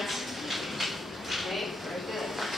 hands. Okay, very good.